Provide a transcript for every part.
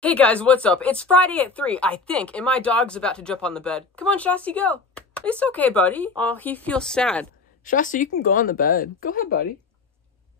Hey guys, what's up? It's Friday at 3, I think, and my dog's about to jump on the bed. Come on, Shasta, go. It's okay, buddy. Oh, he feels sad. Shasta, you can go on the bed. Go ahead, buddy.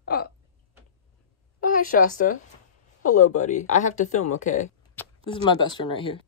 Oh. Oh, hi, Shasta. Hello, buddy. I have to film, okay? This is my best friend right here.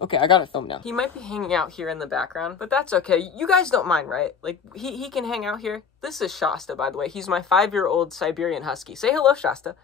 Okay, I gotta film now. He might be hanging out here in the background, but that's okay. You guys don't mind, right? Like, he, he can hang out here. This is Shasta, by the way. He's my five-year-old Siberian Husky. Say hello, Shasta.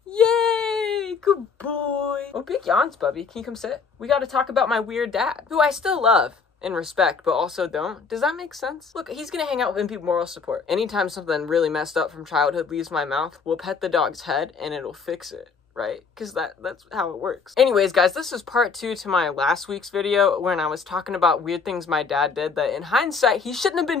Yay! Good boy. Oh, big yawns, Bubby. Can you come sit? We got to talk about my weird dad, who I still love and respect, but also don't. Does that make sense? Look, he's gonna hang out with MP Moral Support. Anytime something really messed up from childhood leaves my mouth, we'll pet the dog's head and it'll fix it right? Because that that's how it works. Anyways, guys, this is part two to my last week's video when I was talking about weird things my dad did that in hindsight he shouldn't have been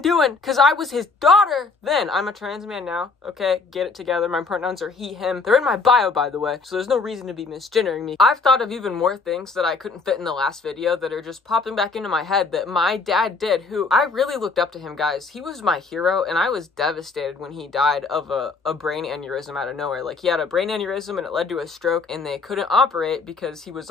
doing because I was his daughter then. I'm a trans man now, okay? Get it together. My pronouns are he, him. They're in my bio, by the way, so there's no reason to be misgendering me. I've thought of even more things that I couldn't fit in the last video that are just popping back into my head that my dad did, who I really looked up to him, guys. He was my hero, and I was devastated when he died of a, a brain aneurysm out of nowhere. Like, he had a brain aneurysm and it led to a a stroke and they couldn't operate because he was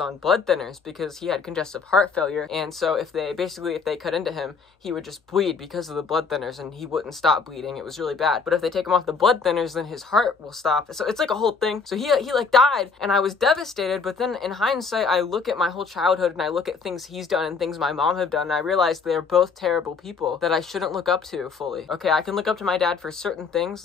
on blood thinners because he had congestive heart failure. And so if they basically if they cut into him, he would just bleed because of the blood thinners and he wouldn't stop bleeding. It was really bad. But if they take him off the blood thinners, then his heart will stop. So it's like a whole thing. So he he like died and I was devastated, but then in hindsight I look at my whole childhood and I look at things he's done and things my mom have done and I realize they're both terrible people that I shouldn't look up to fully. Okay, I can look up to my dad for certain things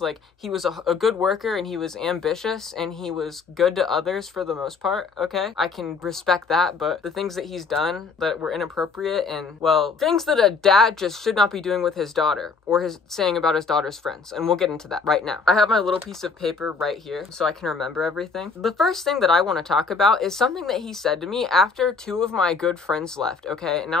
like he was a, a good worker and he was ambitious and he was good to others for the most part, okay? I can respect that, but the things that he's done that were inappropriate and, well, things that a dad just should not be doing with his daughter or his saying about his daughter's friends, and we'll get into that right now. I have my little piece of paper right here so I can remember everything. The first thing that I want to talk about is something that he said to me after two of my good friends left, okay? Now,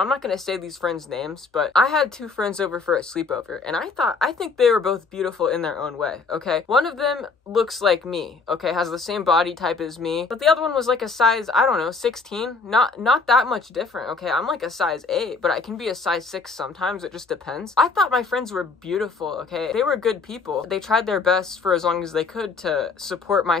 I'm not going to say these friends' names, but I had two friends over for a sleepover, and I thought, I think they were both beautiful in their own way, okay? One of them looks like me, okay? Has the same body type as me, but the other one was like a size, I don't know, 16. Not not that much different, okay? I'm like a size 8, but I can be a size 6 sometimes. It just depends. I thought my friends were beautiful, okay? They were good people. They tried their best for as long as they could to support my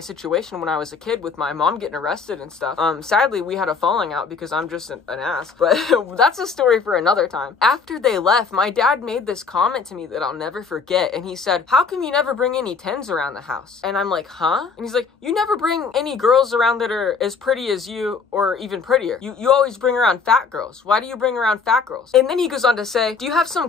situation when I was a kid with my mom getting arrested and stuff. Um, sadly, we had a falling out because I'm just an, an ass, but that's a story for another time. After they left, my dad made this comment to me that I'll never forget, and he said, How come you never bring any tens around the house? And I'm like, Huh? And he's like, You never bring any girls around that are as pretty as you or even prettier. You you always bring around fat girls. Why do you bring around fat girls? And then he goes on to say, "Do you have some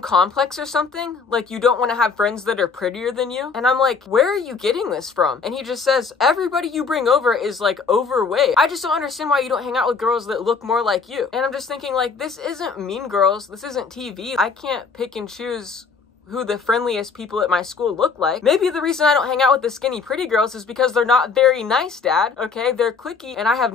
complex or something? Like you don't want to have friends that are prettier than you?" And I'm like, "Where are you getting this from?" And he just says, "Everybody you bring over is like overweight. I just don't understand why you don't hang out with girls that look more like you." And I'm just thinking like this isn't Mean Girls. This isn't TV. I can't pick and choose who the friendliest people at my school look like. Maybe the reason I don't hang out with the skinny pretty girls is because they're not very nice, Dad. Okay, they're clicky and I have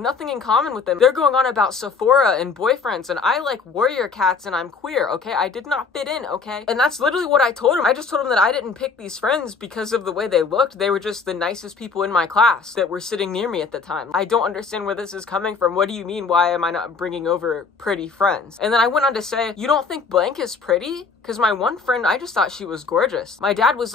nothing in common with them. They're going on about Sephora and boyfriends and I like warrior cats and I'm queer, okay? I did not fit in, okay? And that's literally what I told him. I just told him that I didn't pick these friends because of the way they looked. They were just the nicest people in my class that were sitting near me at the time. I don't understand where this is coming from. What do you mean? Why am I not bringing over pretty friends? And then I went on to say, you don't think blank is pretty? Because my one friend, I just thought she was gorgeous. My dad was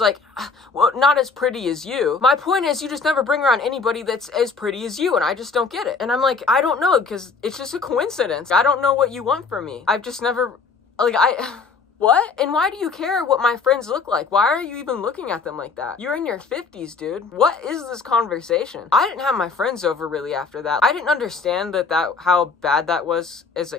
like, ah, well, not as pretty as you. My point is, you just never bring around anybody that's as pretty as you, and I just don't get it. And I'm like, I don't know, because it's just a coincidence. I don't know what you want from me. I've just never, like, I. What? And why do you care what my friends look like? Why are you even looking at them like that? You're in your 50s, dude. What is this conversation? I didn't have my friends over really after that. I didn't understand that that how bad that was as a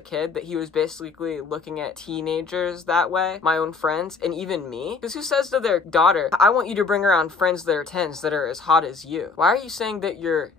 kid that he was basically looking at teenagers that way, my own friends and even me. Cuz who says to their daughter, "I want you to bring around friends that are 10s that are as hot as you." Why are you saying that your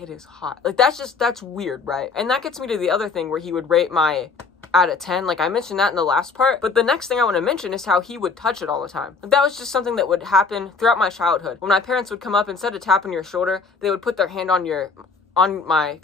kid is hot? Like that's just that's weird, right? And that gets me to the other thing where he would rate my out of 10. Like I mentioned that in the last part. But the next thing I want to mention is how he would touch it all the time. That was just something that would happen throughout my childhood. When my parents would come up, instead of tapping your shoulder, they would put their hand on your, on my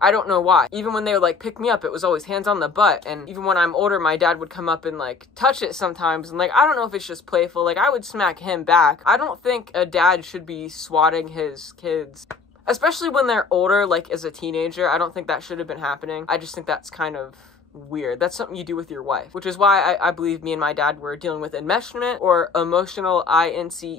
I don't know why. Even when they would like pick me up, it was always hands on the butt. And even when I'm older, my dad would come up and like touch it sometimes. And like, I don't know if it's just playful. Like, I would smack him back. I don't think a dad should be swatting his kids. Especially when they're older, like as a teenager. I don't think that should have been happening. I just think that's kind of weird. That's something you do with your wife, which is why I, I believe me and my dad were dealing with enmeshment or emotional I N C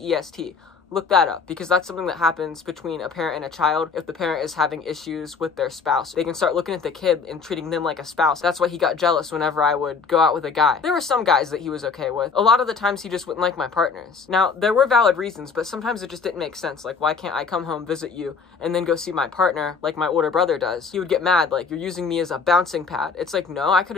E S T Look that up because that's something that happens between a parent and a child if the parent is having issues with their spouse. They can start looking at the kid and treating them like a spouse. That's why he got jealous whenever I would go out with a guy. There were some guys that he was okay with. A lot of the times he just wouldn't like my partners. Now, there were valid reasons, but sometimes it just didn't make sense. Like, why can't I come home, visit you, and then go see my partner like my older brother does? He would get mad, like, you're using me as a bouncing pad. It's like, no, I could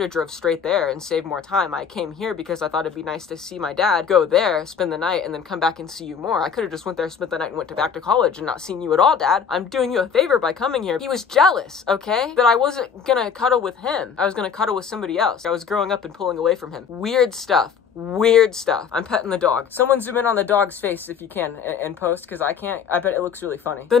have drove straight there and saved more time. I came here because I thought it'd be nice to see my dad, go there, spend the night, and then come back and see you more. I could have just went there, spent the night, and went to back to college and not seen you at all, dad. I'm doing you a favor by coming here. He was jealous, okay? That I wasn't gonna cuddle with him. I was gonna cuddle with somebody else. I was growing up and pulling away from him. Weird stuff weird stuff. I'm petting the dog. Someone zoom in on the dog's face if you can and, and post because I can't. I bet it looks really funny. The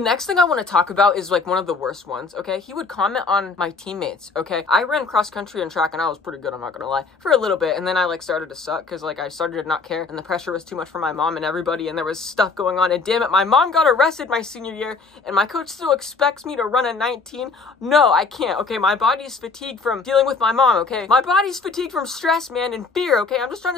next thing I want to talk about is like one of the worst ones, okay? He would comment on my teammates, okay? I ran cross country and track and I was pretty good, I'm not gonna lie, for a little bit. And then I like started to suck because like I started to not care and the pressure was too much for my mom and everybody and there was stuff going on. And damn it, my mom got arrested my senior year and my coach still expects me to run a 19. No, I can't, okay? My body's fatigued from dealing with my mom, okay? My body's fatigued from stress, man, and fear, okay? I'm just trying to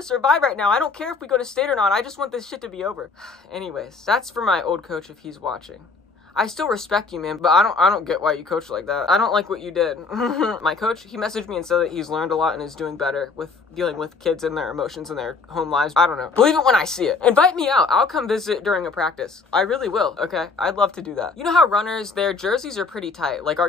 survive right now. I don't care if we go to state or not. I just want this shit to be over. Anyways, that's for my old coach if he's watching. I still respect you, man, but I don't I don't get why you coach like that. I don't like what you did. My coach, he messaged me and said that he's learned a lot and is doing better with dealing with kids and their emotions and their home lives. I don't know. Believe it when I see it. Invite me out. I'll come visit during a practice. I really will, okay? I'd love to do that. You know how runners, their jerseys are pretty tight. Like our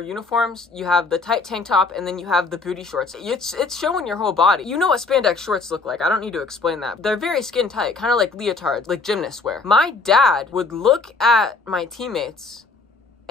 uniforms, you have the tight tank top and then you have the booty shorts. It's it's showing your whole body. You know what spandex shorts look like. I don't need to explain that. They're very skin tight, kind of like leotards, like gymnasts wear. My dad would look at my teammates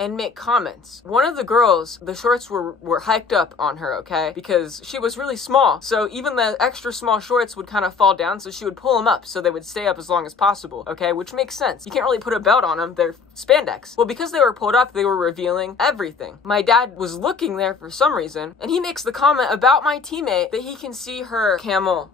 and make comments. One of the girls, the shorts were, were hiked up on her, okay? Because she was really small. So even the extra small shorts would kind of fall down, so she would pull them up so they would stay up as long as possible, okay? Which makes sense. You can't really put a belt on them, they're spandex. Well, because they were pulled up, they were revealing everything. My dad was looking there for some reason, and he makes the comment about my teammate that he can see her camel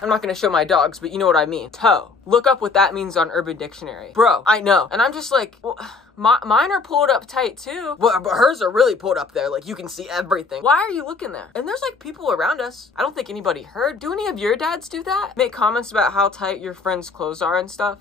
I'm not gonna show my dogs, but you know what I mean. Toe. Look up what that means on Urban Dictionary. Bro, I know. And I'm just like, well, my, mine are pulled up tight too. Well, but hers are really pulled up there. Like you can see everything. Why are you looking there? And there's like people around us. I don't think anybody heard. Do any of your dads do that? Make comments about how tight your friends' clothes are and stuff?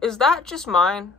Is that just mine?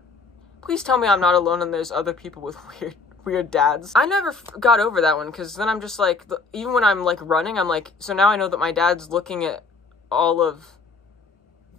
Please tell me I'm not alone and there's other people with weird weird dads. I never f- got over that one because then I'm just like, even when I'm like running, I'm like, so now I know that my dad's looking at all of.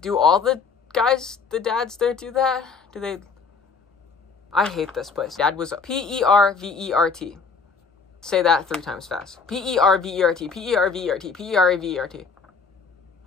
Do all the guys, the dads there do that? Do they I hate this place. Dad was P E R V E R T. Say that three times fast. P E R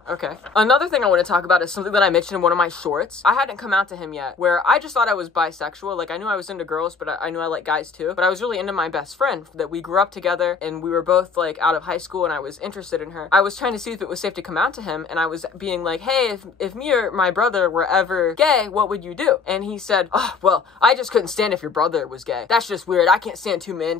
Okay. Another thing I want to talk about is something that I mentioned in one of my shorts. I hadn't come out to him yet, where I just thought I was bisexual. Like, I knew I was into girls, but I, I, knew I liked guys too. But I was really into my best friend that we grew up together and we were both like out of high school and I was interested in her. I was trying to see if it was safe to come out to him and I was being like, hey, if, if me or my brother were ever gay, what would you do? And he said, oh, well, I just couldn't stand if your brother was gay. That's just weird. I can't stand two men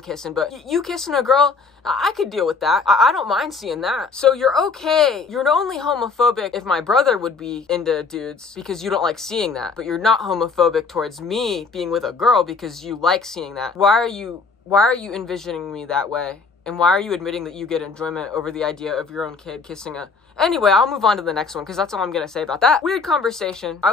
kissing, but you kissing a girl, I could deal with that. I, I don't mind seeing that. So you're okay. You're only homophobic if my brother would be into dudes because you don't like seeing that. But you're not homophobic towards me being with a girl because you like seeing that. Why are you why are you envisioning me that way? And why are you admitting that you get enjoyment over the idea of your own kid kissing a Anyway, I'll move on to the next one because that's all I'm gonna say about that. Weird conversation. I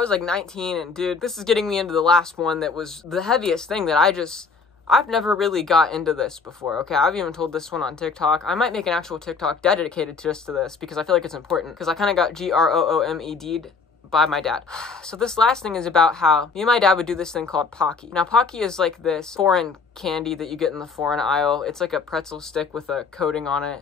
was like 19, and dude, this is getting me into the last one that was the heaviest thing that I just I've never really got into this before, okay? I've even told this one on TikTok. I might make an actual TikTok dedicated just to this because I feel like it's important because I kind of got G R O O M E D'd by my dad. So this last thing is about how me and my dad would do this thing called Pocky. Now Pocky is like this foreign candy that you get in the foreign aisle. It's like a pretzel stick with a coating on it,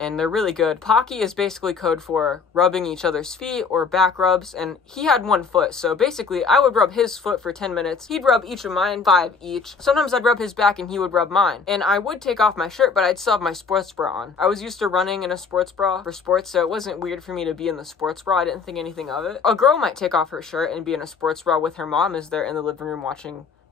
and they're really good. Pocky is basically code for rubbing each other's feet or back rubs, and he had one foot, so basically I would rub his foot for 10 minutes. He'd rub each of mine, five each. Sometimes I'd rub his back and he would rub mine. And I would take off my shirt, but I'd still have my sports bra on. I was used to running in a sports bra for sports, so it wasn't weird for me to be in the sports bra. I didn't think anything of it. A girl might take off her shirt and be in a sports bra with her mom as they're in the living room watching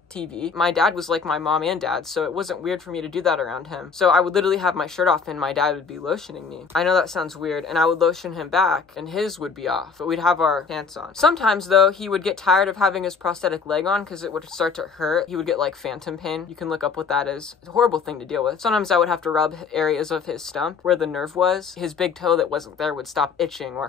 TV. My dad was like my mom and dad, so it wasn't weird for me to do that around him. So I would literally have my shirt off and my dad would be lotioning me. I know that sounds weird, and I would lotion him back and his would be off, but we'd have our pants on. Sometimes though, he would get tired of having his prosthetic leg on because it would start to hurt. He would get like phantom pain. You can look up what that is. It's a horrible thing to deal with. Sometimes I would have to rub areas of his stump where the nerve was. His big toe that wasn't there would stop itching or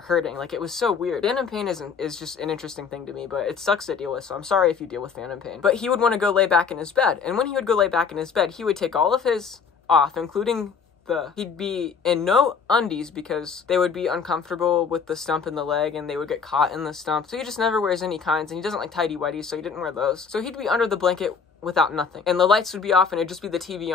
hurting. Like it was so weird. Phantom pain isn't is just an interesting thing to me, but it sucks to deal with. So I'm sorry if you deal with phantom pain. But he would want to go lay back in his bed, and when he would go lay back in his bed, he would take all of his off, including the he'd be in no undies because they would be uncomfortable with the stump in the leg and they would get caught in the stump. So he just never wears any kinds and he doesn't like tidy whities, so he didn't wear those. So he'd be under the blanket without nothing. And the lights would be off and it'd just be the TV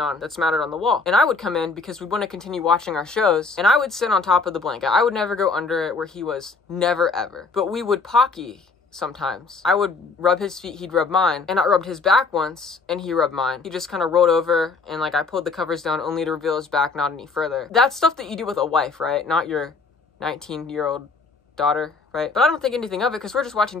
on that's mounted on the wall. And I would come in because we'd want to continue watching our shows and I would sit on top of the blanket. I would never go under it where he was. Never ever. But we would pocky sometimes. I would rub his feet, he'd rub mine, and I rubbed his back once, and he rubbed mine. He just kind of rolled over, and like I pulled the covers down only to reveal his back, not any further. That's stuff that you do with a wife, right? Not your 19 year old daughter, right? But I don't think anything of it because we're just watching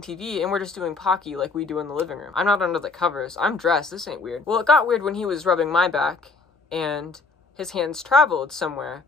TV and we're just doing Pocky like we do in the living room. I'm not under the covers. I'm dressed. This ain't weird. Well, it got weird when he was rubbing my back and his hands traveled somewhere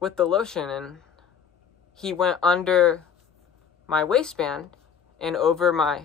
with the lotion and he went under my waistband and over my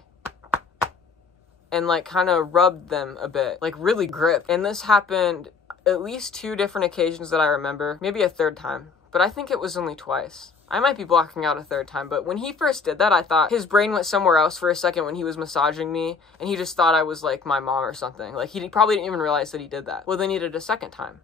and like kind of rubbed them a bit, like really grip. And this happened at least two different occasions that I remember, maybe a third time, but I think it was only twice. I might be blocking out a third time, but when he first did that, I thought his brain went somewhere else for a second when he was massaging me, and he just thought I was like my mom or something. Like he probably didn't even realize that he did that. Well, then he did it a second time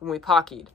when we pockied,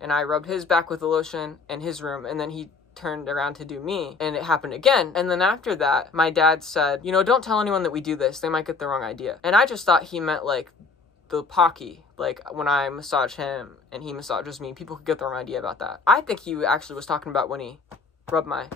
and I rubbed his back with the lotion in his room, and then he turned around to do me and it happened again. And then after that, my dad said, you know, don't tell anyone that we do this. They might get the wrong idea. And I just thought he meant like the pocky, like when I massage him and he massages me, people could get the wrong idea about that. I think he actually was talking about when he rubbed my,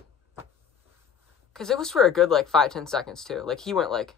cause it was for a good like five, ten seconds too. Like he went like,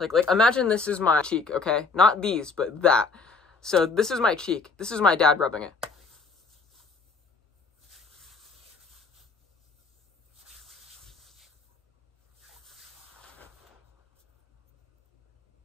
like, like imagine this is my cheek, okay? Not these, but that. So this is my cheek. This is my dad rubbing it.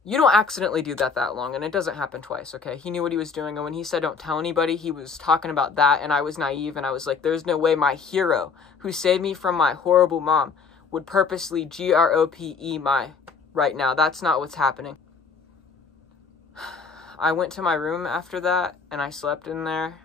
You don't accidentally do that that long and it doesn't happen twice okay? He knew what he was doing and when he said don't tell anybody he was talking about that and i was naive and i was like there's no way my hero who saved me from my horrible mom would purposely g-r-o-p-e my right now. That's not what's happening. I went to my room after that and i slept in there.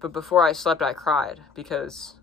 But before i slept i cried because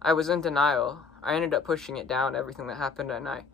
i was in denial. I ended up pushing it down everything that happened at night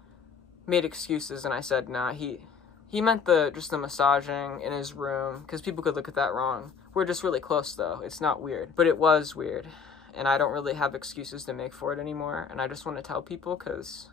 made excuses and I said, nah, he he meant the just the massaging in his room because people could look at that wrong. We're just really close though. It's not weird, but it was weird, and I don't really have excuses to make for it anymore. And I just want to tell people because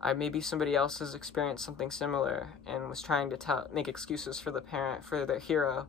I maybe somebody else has experienced something similar and was trying to tell make excuses for the parent for their hero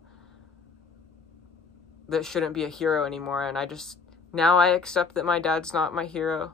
that shouldn't be a hero anymore. And I just now I accept that my dad's not my hero,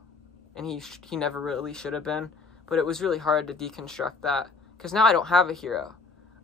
and he sh- he never really should have been but it was really hard to deconstruct that because now I don't have a hero.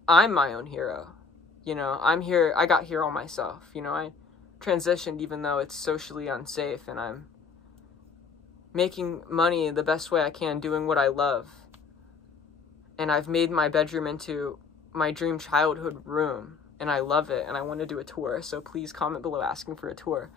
I'm my own hero. You know, I'm here, I got here all myself. You know, I transitioned even though it's socially unsafe and I'm making money the best way I can, doing what I love. And I've made my bedroom into my dream childhood room and I love it and I want to do a tour. So please comment below asking for a tour.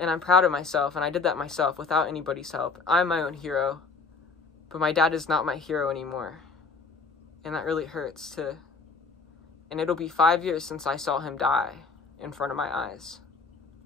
And I'm proud of myself and I did that myself without anybody's help. I'm my own hero. But my dad is not my hero anymore. And that really hurts to. And it'll be five years since I saw him die in front of my eyes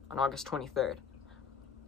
on August 23rd.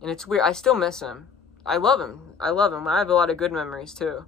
And it's weird. I still miss him. I love him. I love him. I have a lot of good memories too.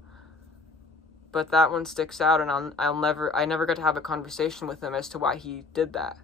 But that one sticks out, and I'll, I'll never, I never got to have a conversation with him as to why he did that.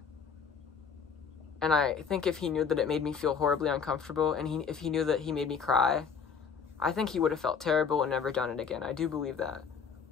And I think if he knew that it made me feel horribly uncomfortable, and he, if he knew that he made me cry, I think he would have felt terrible and never done it again. I do believe that.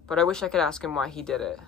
But I wish I could ask him why he did it.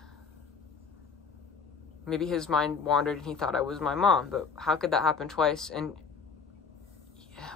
Maybe his mind wandered and he thought I was my mom, but how could that happen twice? And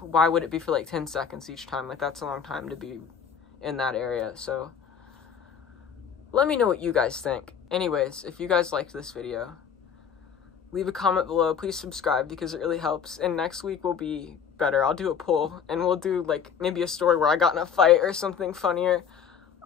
why would it be for like 10 seconds each time? Like, that's a long time to be in that area. So, let me know what you guys think. Anyways, if you guys liked this video, leave a comment below. Please subscribe because it really helps. And next week will be better. I'll do a poll and we'll do like maybe a story where I got in a fight or something funnier.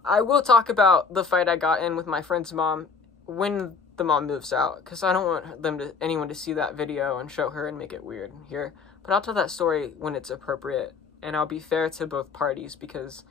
I will talk about the fight I got in with my friend's mom when the mom moves out because I don't want them to anyone to see that video and show her and make it weird here. But I'll tell that story when it's appropriate and I'll be fair to both parties because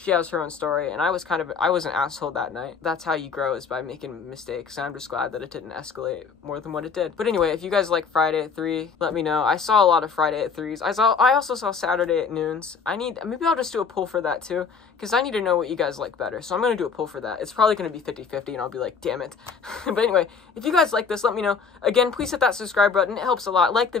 she has her own story and i was kind of i was an asshole that night. That's how you grow is by making mistakes and i'm just glad that it didn't escalate more than what it did. But anyway if you guys like friday at 3 let me know. I saw a lot of friday at 3s i saw i also saw saturday at noons. I need maybe i'll just do a poll for that too because i need to know what you guys like better. So i'm to do a poll for that. It's probably to be 50-50 and i'll be like damn it. But anyway if you guys like this let me know. Again please hit that subscribe button. It helps a lot. Like the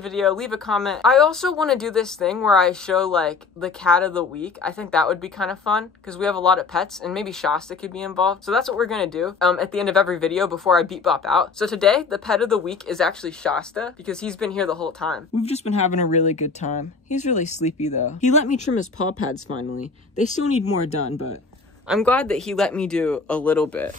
video leave a comment. I also want to do this thing where i show like the cat of the week. I think that would be kind of fun because we have a lot of pets and maybe Shasta could be involved. So that's what we're gonna do um, at the end of every video before I beat Bop out. So today, the pet of the week is actually Shasta because he's been here the whole time. We've just been having a really good time. He's really sleepy though. He let me trim his paw pads finally. They still need more done, but I'm glad that he let me do a little bit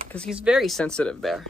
because he's very sensitive there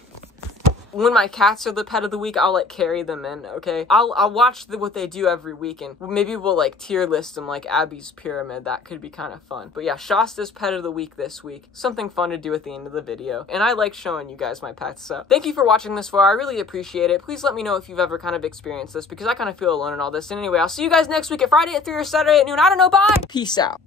when my cats are the pet of the week, I'll like carry them in. Okay, I'll I'll watch the, what they do every week, and maybe we'll like tier list them like Abby's pyramid. That could be kind of fun. But yeah, Shasta's pet of the week this week. Something fun to do at the end of the video, and I like showing you guys my pets. So thank you for watching this far. I really appreciate it. Please let me know if you've ever kind of experienced this because I kind of feel alone in all this. And anyway, I'll see you guys next week at Friday at three or Saturday at noon. I don't know. Bye. Peace out.